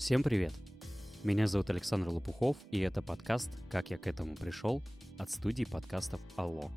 Всем привет! Меня зовут Александр Лопухов, и это подкаст «Как я к этому пришел» от студии подкастов «Алло».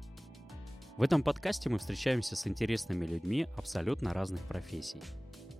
В этом подкасте мы встречаемся с интересными людьми абсолютно разных профессий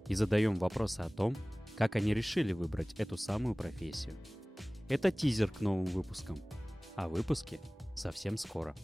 и задаем вопросы о том, как они решили выбрать эту самую профессию. Это тизер к новым выпускам, а выпуски совсем скоро.